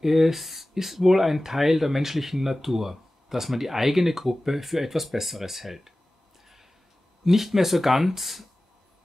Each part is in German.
Es ist wohl ein Teil der menschlichen Natur, dass man die eigene Gruppe für etwas Besseres hält. Nicht mehr so ganz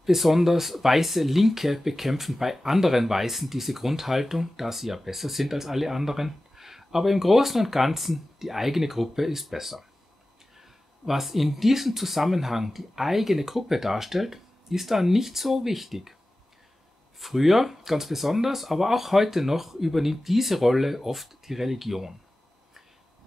besonders weiße Linke bekämpfen bei anderen Weißen diese Grundhaltung, da sie ja besser sind als alle anderen, aber im Großen und Ganzen die eigene Gruppe ist besser. Was in diesem Zusammenhang die eigene Gruppe darstellt, ist da nicht so wichtig. Früher ganz besonders, aber auch heute noch übernimmt diese Rolle oft die Religion.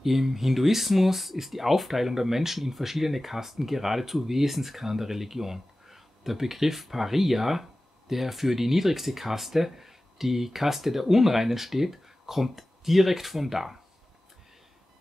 Im Hinduismus ist die Aufteilung der Menschen in verschiedene Kasten geradezu Wesenskern der Religion. Der Begriff Pariya, der für die niedrigste Kaste, die Kaste der Unreinen steht, kommt direkt von da.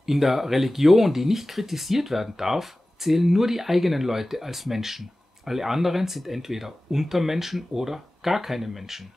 In der Religion, die nicht kritisiert werden darf, zählen nur die eigenen Leute als Menschen. Alle anderen sind entweder Untermenschen oder gar keine Menschen.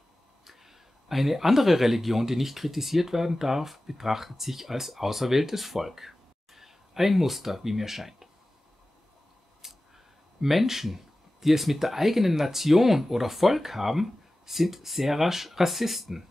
Eine andere Religion, die nicht kritisiert werden darf, betrachtet sich als auserwähltes Volk. Ein Muster, wie mir scheint. Menschen, die es mit der eigenen Nation oder Volk haben, sind sehr rasch Rassisten,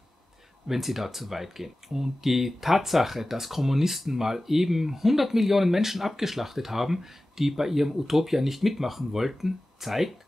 wenn sie da zu weit gehen. Und die Tatsache, dass Kommunisten mal eben 100 Millionen Menschen abgeschlachtet haben, die bei ihrem Utopia nicht mitmachen wollten, zeigt,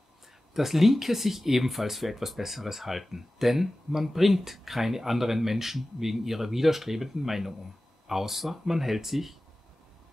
dass Linke sich ebenfalls für etwas Besseres halten, denn man bringt keine anderen Menschen wegen ihrer widerstrebenden Meinung um, außer man hält sich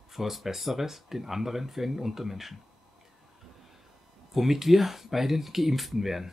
vor was Besseres, den anderen für einen Untermenschen. Womit wir bei den Geimpften wären.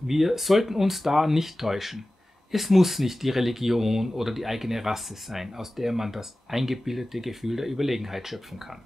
Wir sollten uns da nicht täuschen. Es muss nicht die Religion oder die eigene Rasse sein, aus der man das eingebildete Gefühl der Überlegenheit schöpfen kann.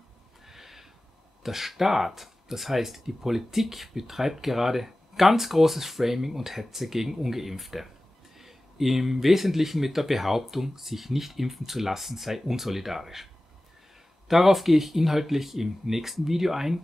Der Staat das heißt, die Politik betreibt gerade ganz großes Framing und Hetze gegen ungeimpfte. Im Wesentlichen mit der Behauptung, sich nicht impfen zu lassen sei unsolidarisch. Darauf gehe ich inhaltlich im nächsten Video ein.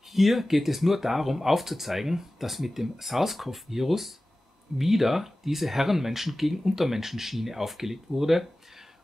Hier geht es nur darum aufzuzeigen, dass mit dem SARS-CoV-Virus wieder diese Herrenmenschen gegen Untermenschenschiene aufgelegt wurde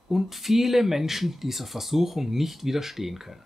und viele Menschen dieser Versuchung nicht widerstehen können.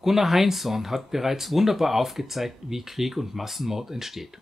Gunnar Heinsohn hat bereits wunderbar aufgezeigt, wie Krieg und Massenmord entsteht.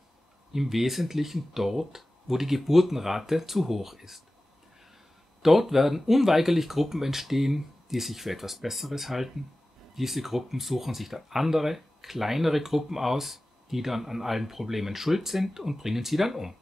Im Wesentlichen dort, wo die Geburtenrate zu hoch ist. Dort werden unweigerlich Gruppen entstehen, die sich für etwas Besseres halten. Diese Gruppen suchen sich dann andere, kleinere Gruppen aus, die dann an allen Problemen schuld sind und bringen sie dann um.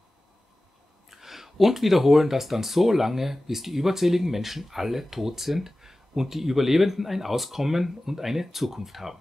Und wiederholen das dann so lange, bis die überzähligen Menschen alle tot sind und die Überlebenden ein Auskommen und eine Zukunft haben.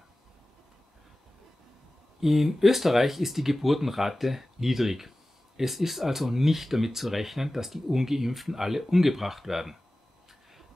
In Österreich ist die Geburtenrate niedrig. Es ist also nicht damit zu rechnen, dass die ungeimpften alle umgebracht werden.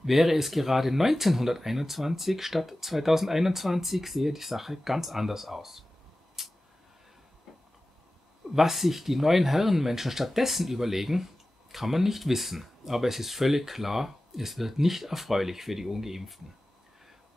Wäre es gerade 1921 statt 2021, sehe die Sache ganz anders aus. Was sich die neuen Herrenmenschen stattdessen überlegen, kann man nicht wissen, aber es ist völlig klar, es wird nicht erfreulich für die ungeimpften.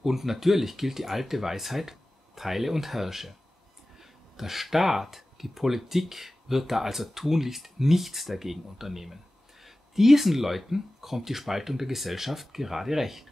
Und natürlich gilt die alte Weisheit, teile und herrsche. Der Staat, die Politik wird da also tunlichst nichts dagegen unternehmen. Diesen Leuten kommt die Spaltung der Gesellschaft gerade recht.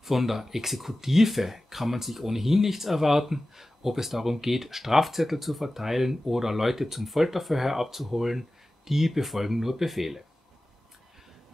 Von der Exekutive kann man sich ohnehin nichts erwarten, ob es darum geht, Strafzettel zu verteilen oder Leute zum Folterverhör abzuholen, die befolgen nur Befehle.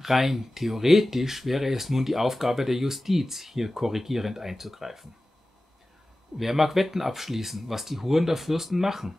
Rein theoretisch wäre es nun die Aufgabe der Justiz, hier korrigierend einzugreifen. Wer mag Wetten abschließen, was die Huren der Fürsten machen?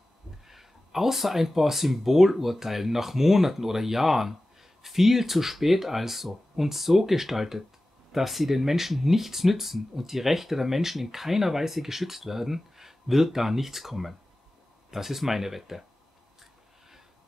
Außer ein paar Symbolurteilen nach Monaten oder Jahren, viel zu spät also und so gestaltet, dass sie den Menschen nichts nützen und die Rechte der Menschen in keiner Weise geschützt werden, wird da nichts kommen. Das ist meine Wette.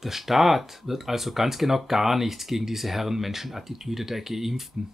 Der Staat wird also ganz genau gar nichts gegen diese Herrenmenschenattitüde der Geimpften,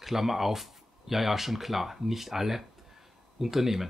Klammer auf, ja, ja, schon klar, nicht alle, unternehmen.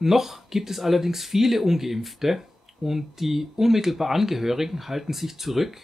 Noch gibt es allerdings viele Ungeimpfte und die unmittelbar Angehörigen halten sich zurück,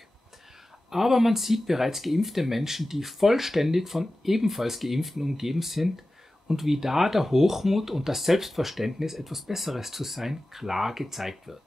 aber man sieht bereits geimpfte Menschen, die vollständig von ebenfalls Geimpften umgeben sind und wie da der Hochmut und das Selbstverständnis, etwas Besseres zu sein, klar gezeigt wird.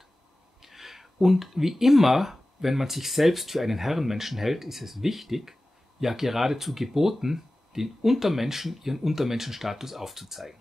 Und wie immer, wenn man sich selbst für einen Herrenmenschen hält, ist es wichtig, ja geradezu geboten, den Untermenschen ihren Untermenschenstatus aufzuzeigen.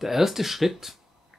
Der erste Schritt,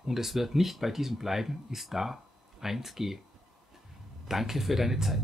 und es wird nicht bei diesem bleiben, ist da 1G. Danke für deine Zeit.